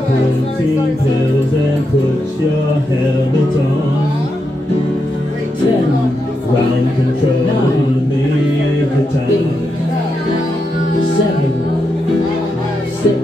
pills and put your helmet on. 10. Ground control, Nine. the time. Seven. Six.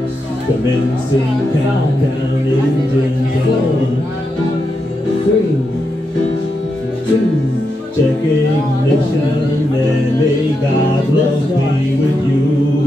Commencing countdown engines on. Three. Two. Check ignition and may God love be with you.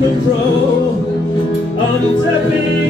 control. Unstepping.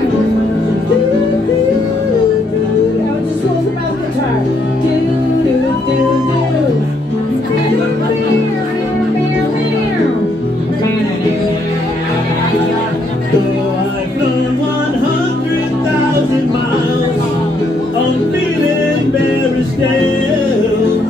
myself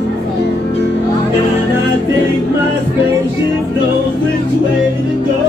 And I think my spaceship knows which way to go.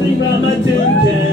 everything around my tin can.